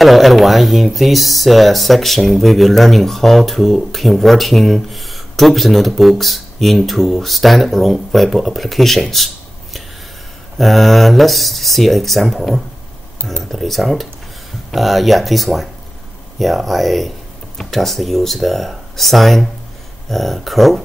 Hello everyone, in this uh, section we will learning how to converting Jupyter notebooks into standalone web applications. Uh, let's see an example, uh, the result. Uh, yeah, this one. Yeah, I just use the sine uh, curve.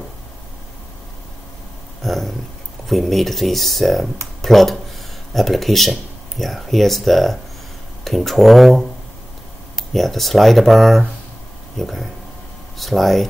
Um, we made this um, plot application. Yeah, here's the control yeah the slide bar. You can slide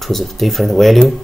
choose a different value.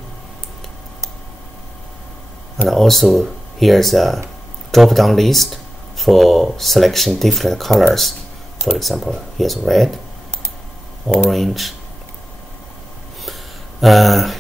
And also here's a drop down list for selection different colors. For example here's red orange. Uh,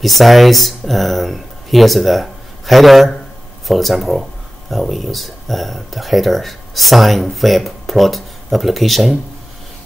besides um, here's the header. For example uh, we use uh, the header sine web plot application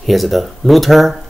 here's the router.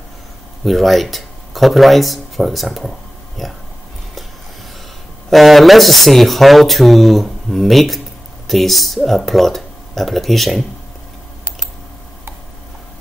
We write copylines for example. Yeah. Uh, let's see how to make this uh, plot application.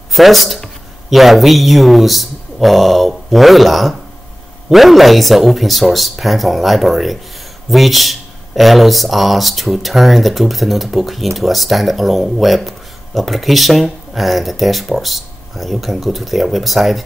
First yeah we use uh, Voila. Voila is an open source Python library which allows us to turn the Jupyter Notebook into a standalone web application and dashboards you can go to their website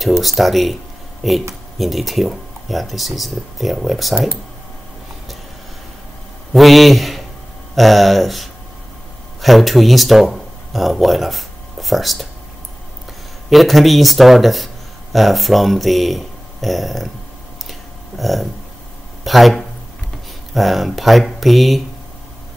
to study it in detail. Yeah, this is their website. We uh, have to install uh, first. It can be installed uh, from the uh, uh, pipe um, pipe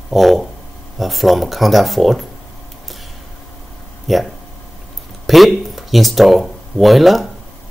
or uh, from Conda Forge. Yeah, pip install Voila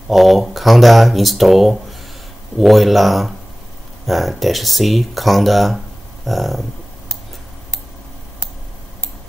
or conda install Voila uh, dash c conda um,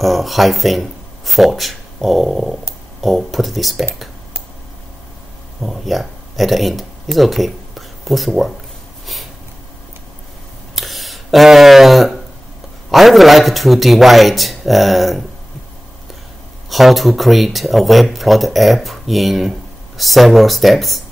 uh, hyphen forge or or put this back. Oh yeah, at the end it's okay, both work. Uh, I would like to divide uh, how to create a web plot app in several steps.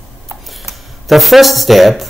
The first step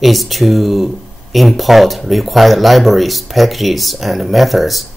is to import required libraries, packages, and methods.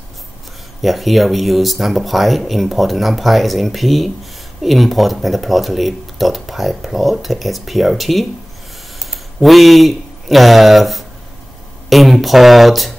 Yeah, here we use NumPy, import NumPy as np, import matplotlib.pyplot as plt. We uh, import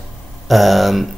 um,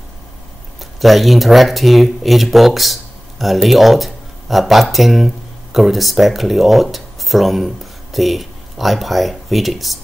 the interactive HBox layout, a button grid spec layout from the IPy widgets.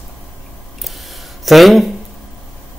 Then,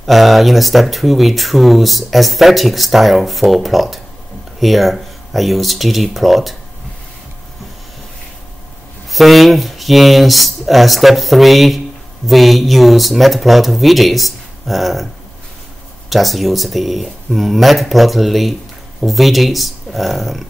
uh, in the step 2, we choose aesthetic style for plot. Here, I use ggplot. Then, in uh, step 3, we use matplot widgets. Uh, just use the matplotlib widgets um,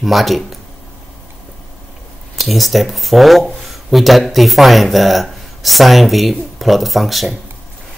magic. In step 4, we define the sine v plot function.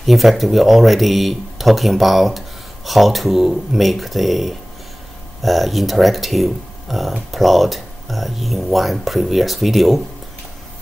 In fact, we're already talking about how to make the uh, interactive uh, plot uh, in one previous video.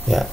Yeah.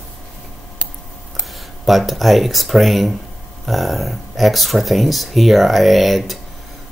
But I explain uh, extra things. Here I add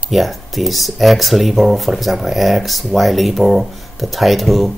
yeah this x label for example x y label the title.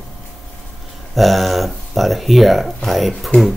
Uh, but here I put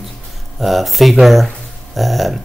figure um,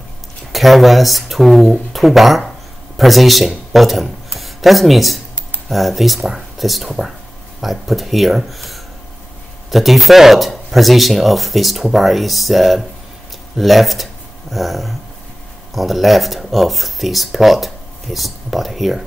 canvas to toolbar position bottom. That means uh, this bar this toolbar. I put here. The default position of this toolbar is left uh, on the left of this plot is about here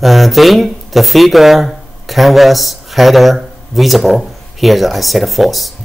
Uh, then the figure canvas header visible here I set false.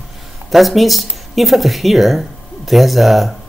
That means in fact here there's a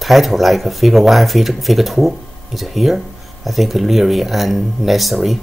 title like figure one, figure, figure two is here. I think really unnecessary,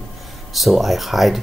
so I hide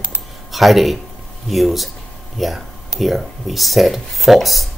hide it. Use yeah here we set false.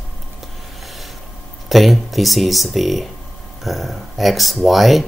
Then this is the uh, x y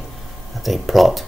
I think plot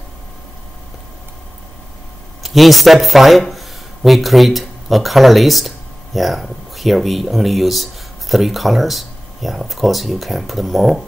In step 5, we create a color list. Yeah, here we only use three colors. Yeah, of course you can put more.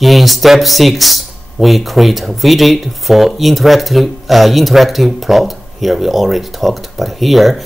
In step 6, we create a widget for interactive, uh, interactive plot. Here we already talked, but here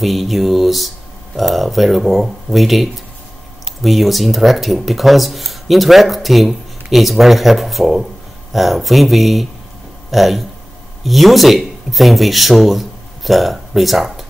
we use variable widget. We use interactive because interactive is very helpful uh, when we uh, use it, then we show the result.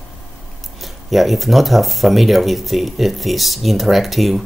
Yeah, if not uh, familiar with the, this interactive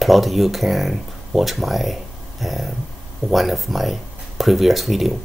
plot, you can watch my uh, one of my previous video.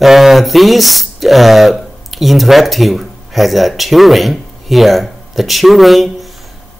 Uh, this uh, interactive has a children here. The children,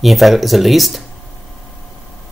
in fact, is a list.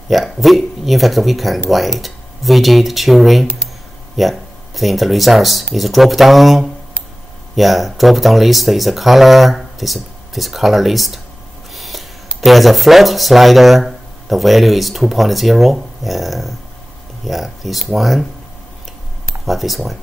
Yeah, we in fact we can write widget children. Yeah, then the results is drop down. Yeah, drop down list is a color. This this color list. There's a float slider the value is 2.0 uh, yeah this one or this one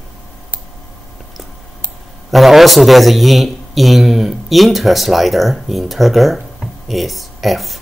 and also there's a in in inter slider integer is f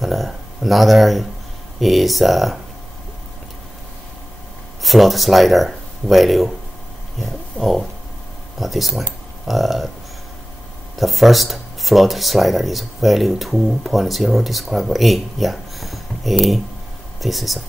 and uh, another is uh, float slider value yeah oh, oh this one. Uh, the first float slider is value 2.0 describe a yeah. A this is a,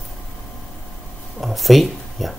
a phi yeah.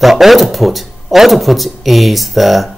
The output output is the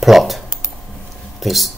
plot. This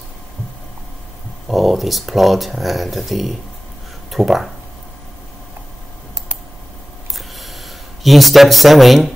all this plot and the toolbar in step 7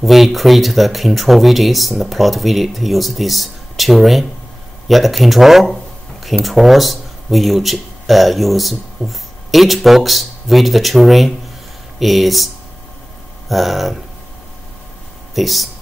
we create the control widgets and the plot widget use this children Yet the control controls we use uh, use each box with the children is um, this.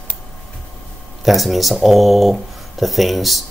That means all the things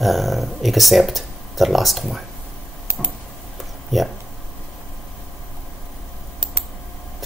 uh, except the last one. Yeah.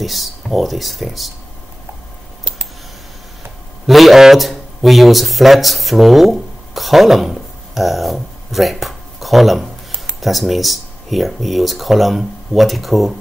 This all these things. Layout we use flex flow column uh, wrap column. That means here we use column vertical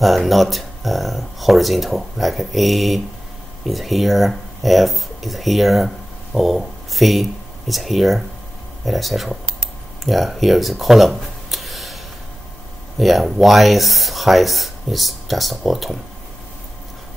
uh, not uh, horizontal. Like A is here F is here or phi is here etc yeah here is a column. Yeah width height is just autumn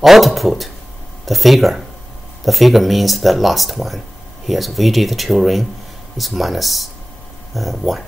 output the figure the figure means the last one here's widget children is minus, uh, 1.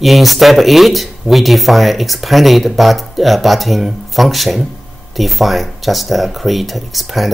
In step 8, we define expanded but, uh, button function. Define just uh, create expand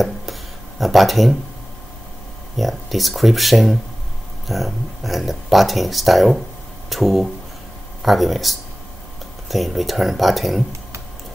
a button, yeah, description um, and button style, two arguments. Then return button.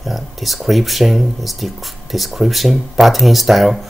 Yeah, description is de description. Button style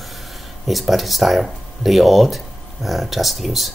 is button style layout uh, just use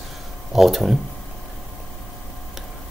autumn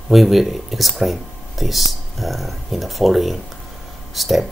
we will explain this uh, in the following step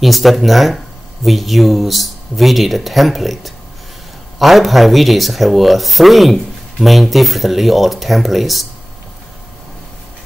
in step 9 we use widget template ipywidgets have uh, three main different layout templates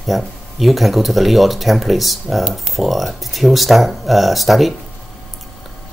yeah you can go to the layout templates uh, for detailed stu uh, study.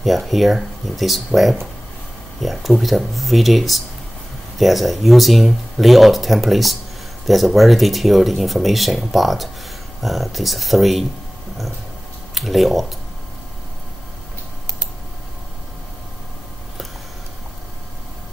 Yeah here in this web. Yeah Jupyter widgets. There's a using layout templates. There's a very detailed information about uh, these three uh, layout.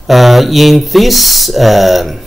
Uh, in this um,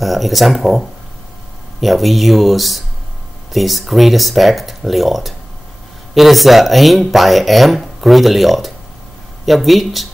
uh, example yeah we use this grid spec layout it is a n by m grid layout yeah, which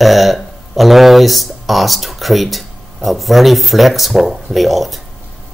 uh, allows us to create a very flexible layout.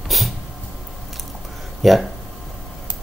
yeah,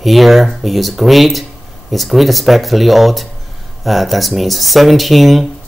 here we use grid. It's grid spec layout. Uh, that means 17.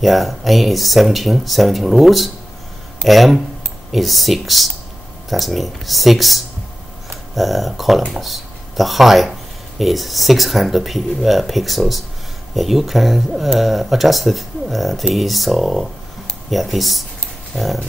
Yeah, n is 17. 17 rows. m is 6. That means 6 uh, columns. The height is 600 uh, pixels. Yeah, you can uh, adjust uh, these or yeah these um,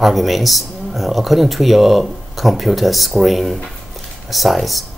arguments according to your computer screen size.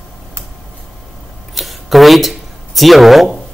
Grid zero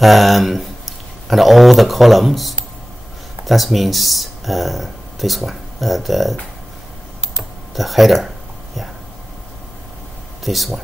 um, and all the columns. That means uh, this one, uh, the the header, yeah, this one.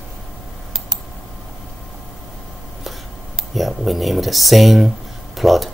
Yeah, we named the scene plot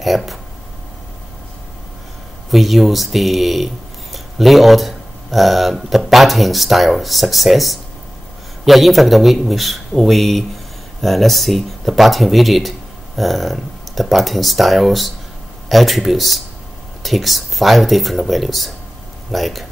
app. We use the layout, uh, the button style success. Yeah, in fact, we we we uh, let's see the button widget, um, the button styles attributes takes five different values, like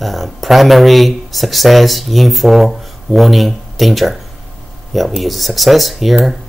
uh, primary, success, info, warning, danger. Yeah, we use success here.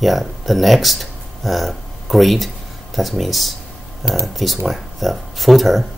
Yeah, the next uh, grid, that means uh, this one, the footer.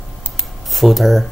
Footer,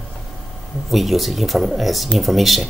we use inform as information.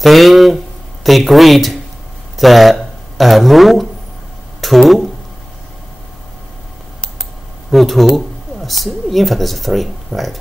Then they grid the uh, rule 2, rule 2, in fact is 3, right?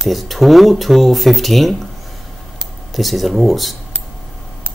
This 2 to 15, this is the rules.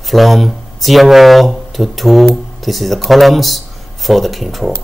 From 0 to 2, this is the columns for the control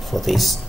for this.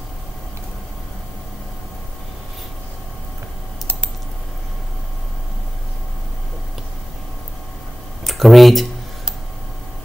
Grid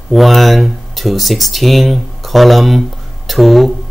1 to 16, column 2 to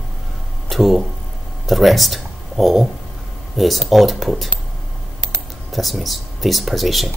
the rest, or is output. That means this position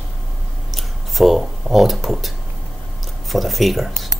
for output for the figures.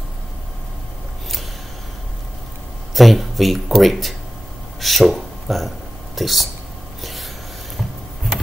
Then we grid show uh, this.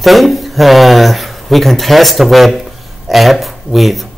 Then uh, we can test the web app with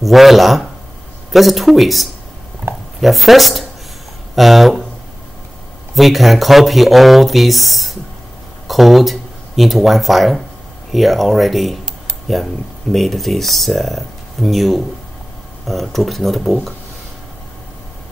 Voila. There's two ways. Yeah, first, uh, we can copy all this code into one file. Here already yeah, made this uh, new uh, Jupyter notebook.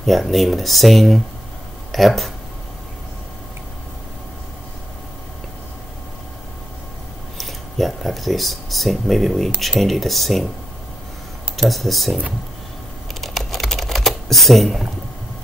Yeah, named same app. Yeah, like this. Same. Maybe we change it the same. Just the same. Same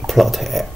plot app.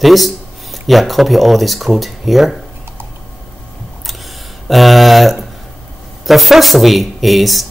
This, yeah, copy all this code here. Uh, the first way is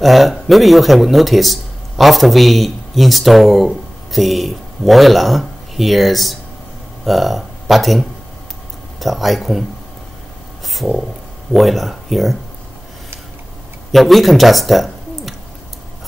uh, maybe you have noticed after we install the Voila, here's a button, the icon for Voila here. Yeah, we can just uh,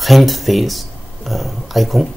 hint this uh, icon.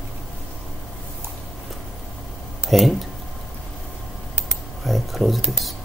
Hint. I close this.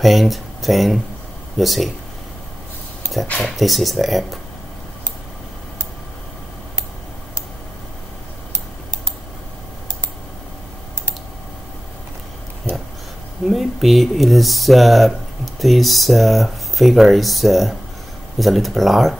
Hint, then you see that, this is the app. Yeah, maybe it is uh, this uh, figure is uh, is a little blurred.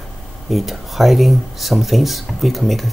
It hiding some things. We can make it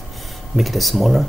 make it smaller.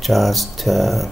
Just. Uh,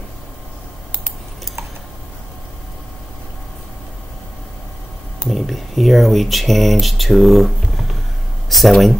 maybe here we change to 7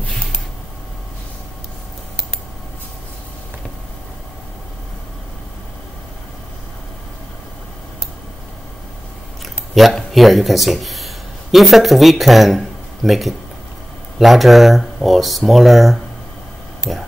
yeah here you can see. In fact we can make it larger or smaller. Yeah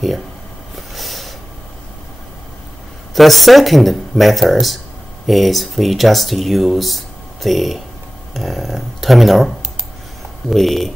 here the second method is we just use the uh, terminal. We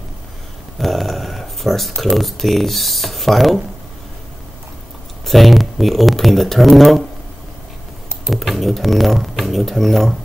uh, first close this file. Then we open the terminal. Open new terminal a new terminal.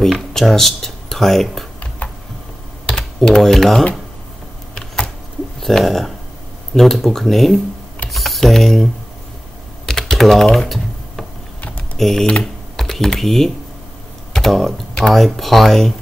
We just type voila the notebook name then plot app pp dot ipy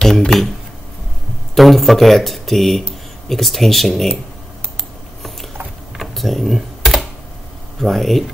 mb. Don't forget the extension name. Then write it.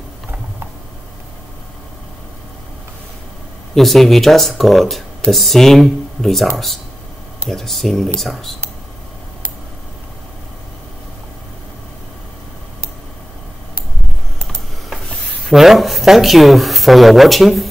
You see, we just got the same results. Yeah, the same results. Well, thank you for your watching.